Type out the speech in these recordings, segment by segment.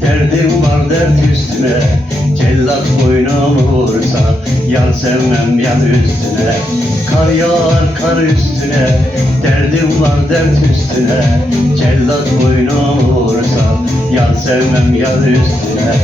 Derdim var dert üstüne. Cellat boynumu vursa Yar sevmem yan üstüne. Kar yağar kar üstüne Derdim var dert üstüne. Cellat boynumu vursa Yar sevmem yan üstüne.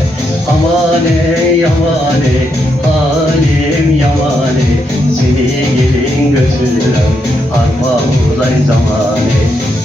Aman ey aman ey Halim yaman ey. Seni gelin götürürüm Arpa buğday zamanı.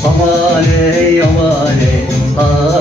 Aman ey aman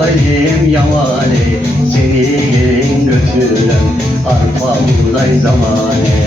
ey Halim yaman ey Seni gelin götürürüm Arpa buğday zamanı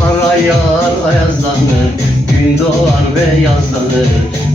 Kara yağar ayazlanır Gün doğar ve yazlanır.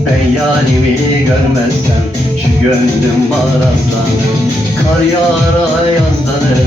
Ben yarimi görmezsem Şu gönlüm marazlanır Kar yağar ayazlanır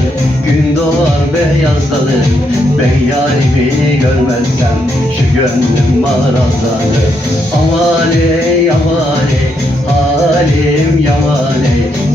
Gün doğar ve yazlanır. Ben yarimi görmezsem Şu gönlüm marazlanır Aman ey aman Halim yaman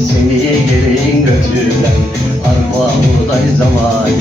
Seni gelin götüren Arpa buğday zamanı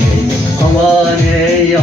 aman ey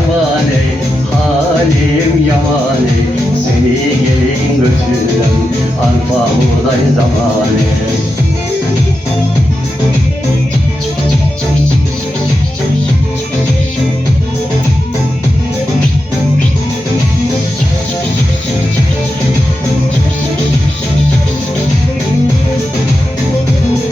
Halim yaman ey Seni gelin götüren Arpa buğday zamanı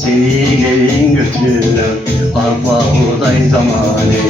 Seni gelin götürür Arpa buğday zamanı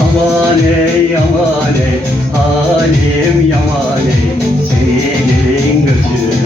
Aman ey aman ey Halim yaman ey Seni gelin götürür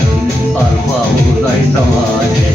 Arpa buğday zamanı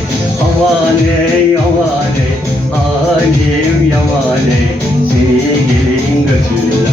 Aman ey aman ey Halim yaman ey Seni gelin götürür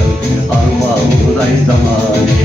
Arpa buğday zamanı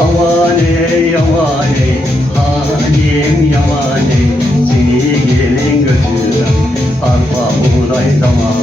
Aman ey aman ey Halim yaman ey Seni gelin